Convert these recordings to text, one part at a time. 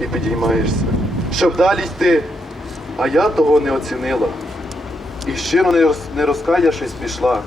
і підіймаєшся, щоб далі йти. А я того не оцінила. І щиро не, роз, розкаявшись пішла.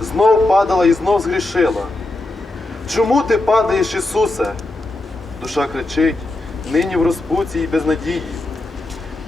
Знов падала і знов згрішила. Чому ти падаєш, Ісусе? Душа кричить, нині в розпуці і безнадії,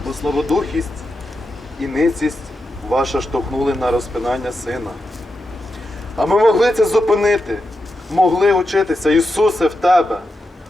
бо слабодухість і ницість ваша штовхнули на розпинання сина. А ми могли це зупинити, могли учитися, Ісусе, в Тебе,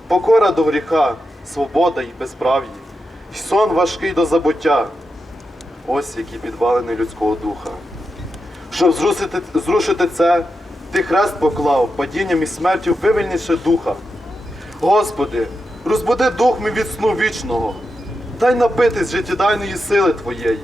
покора до гріха, свобода і безправ'ї, і сон важкий до забуття. Ось які підвалини людського духа. Щоб зрушити, зрушити це, ти хрест поклав, падінням і смертю вивільнивши духа. Господи, розбуди дух мій від сну вічного, дай напитись життєдайної сили Твоєї,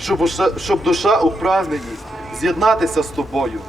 щоб, щоб душа у прагненні з'єднатися з тобою,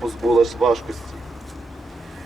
позбулась важкості.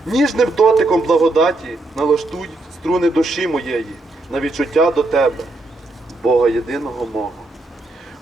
Ніжним дотиком благодаті налаштуй струни душі моєї на відчуття до Тебе, Бога єдиного мого.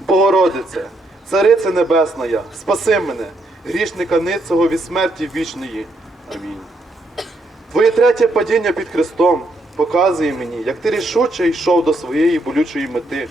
Богородице, Царице Небесна, спаси мене, грішника ницого від смерті вічної. Амінь. Твоє третє падіння під Христом показує мені, як ти рішуче йшов до своєї болючої мети.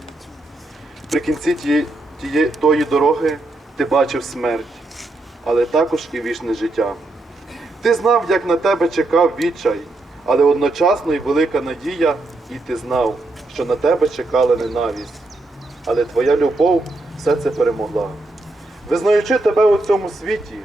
При кінці тієї тої дороги ти бачив смерть, але також і вічне життя. Ти знав, як на тебе чекав відчай, але одночасно і велика надія, і ти знав, що на тебе чекала ненависть. Але твоя любов все це перемогла. Визнаючи тебе у цьому світі,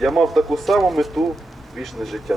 я мав таку саму мету вічне життя.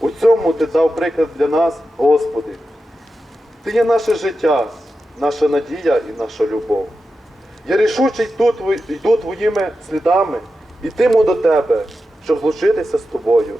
У цьому ти дав приклад для нас, Господи. Ти є наше життя, наша надія і наша любов. Я рішуче йду, йду твоїми слідами, йтиму до тебе, щоб злучитися з тобою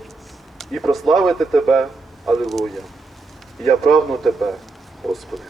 і прославити тебе, Алілуя. Я прагну тебе, Господи.